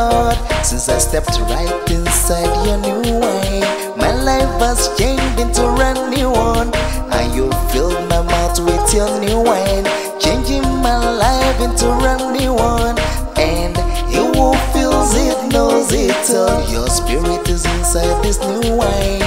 Since I stepped right inside your new wine, my life has changed into a new one. And you filled my mouth with your new wine, changing my life into a new one. And you who feels it knows it all. Your spirit is inside this new wine.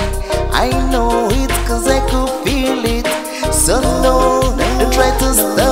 I know it cause I could feel it. So no, don't try to stop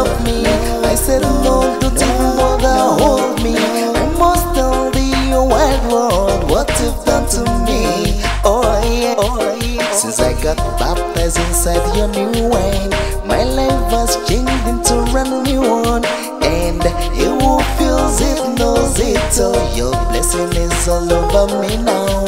Since I got baptized inside your new wine, my life has changed into a new one. And he who feels it knows it. Oh, your blessing is all over me now.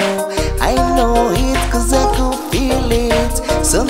I know it cause I could feel it. So